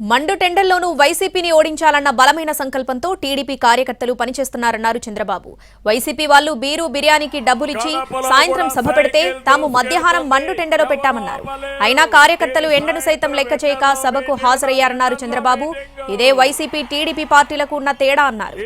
మండు టెండర్లోనూ వైసీపీని ఓడించాలన్న బలమైన సంకల్పంతో టీడీపీ కార్యకర్తలు పనిచేస్తున్నారన్నారు చంద్రబాబు. వైసీపీ వాళ్ళు బీరు బిర్యానీకి డబ్బులిచ్చి సాయంత్రం సభ పెడితే తాము మధ్యాహ్నం మండు టెండరు పెట్టామన్నారు. అయినా కార్యకర్తలు ఎండను సైతం లెక్క చేయక సభకు హాజరయ్యారన్నారు చంద్రబాబు. ఇదే వైసీపీ టీడీపీ పార్టీలకు ఉన్న తేడా అన్నారు.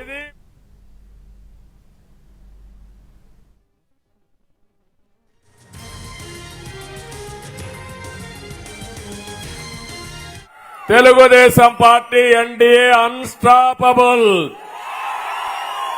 తెలుగుదేశం పార్టీ ఎన్డీఏ అన్స్టాపబుల్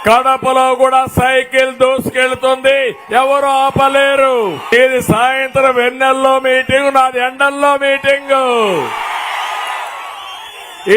కడపలో కూడా సైకిల్ దూసుకెళ్తుంది. ఎవరు ఆపలేరు. ఇది సాయంత్రం వెన్నెల్లో మీటింగ్ నాది ఎండల్లో మీటింగ్.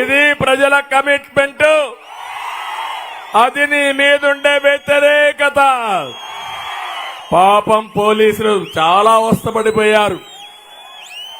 ఇది ప్రజల కమిట్మెంట్. అది నీ మీదుండే వ్యతిరేకత. పాపం పోలీసులు చాలా అవస్థపడిపోయారు.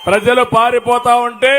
ప్రజలు పారిపోతా ఉంటే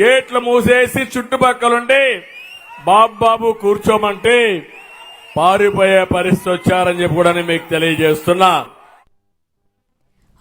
గేట్లు మూసేసి చుట్టుపక్కలుండి బాబు కూర్చోమంటే పారిపోయే పరిస్థితి వచ్చారని చెప్పి కూడా నేను మీకు తెలియజేస్తున్నా.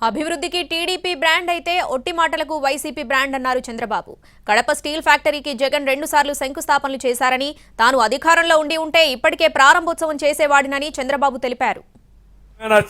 అభివృద్ధికి టీడీపీ బ్రాండ్ అయితే ఒట్టి మాటలకు వైసీపీ బ్రాండ్ అన్నారు చంద్రబాబు. కడప స్టీల్ ఫ్యాక్టరీకి జగన్ రెండుసార్లు శంకుస్థాపనలు చేశారని తాను అధికారంలో ఉండి ఉంటే ఇప్పటికే ప్రారంభోత్సవం చేసేవాడినని చంద్రబాబు తెలిపారు.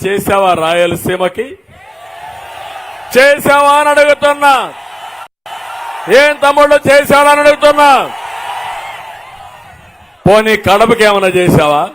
చేసావా రాయలసీమకి? చేసావా అని అడుగుతున్నా. ఏం తమ్ముళ్ళు చేశాడని అడుగుతున్నా? పోనీ కడపకి ఏమైనా చేశావా?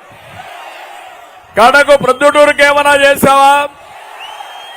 కడకు ప్రొద్దుటూరుకి ఏమైనా చేశావా?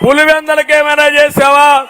పులివెందలకి ఏమైనా చేశావా?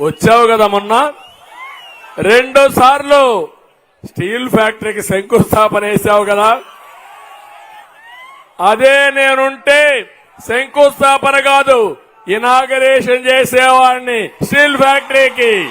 వచ్చావు కదా మొన్న? రెండు సార్లు స్టీల్ ఫ్యాక్టరీకి శంకుస్థాపన వేసావు కదా? అదే నేనుంటే శంకుస్థాపన కాదు ఇనాగరేషన్ చేసేవాడిని స్టీల్ ఫ్యాక్టరీకి.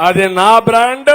అది నా బ్రాండ్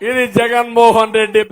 ఇది జగన్మోహన్ రెడ్డి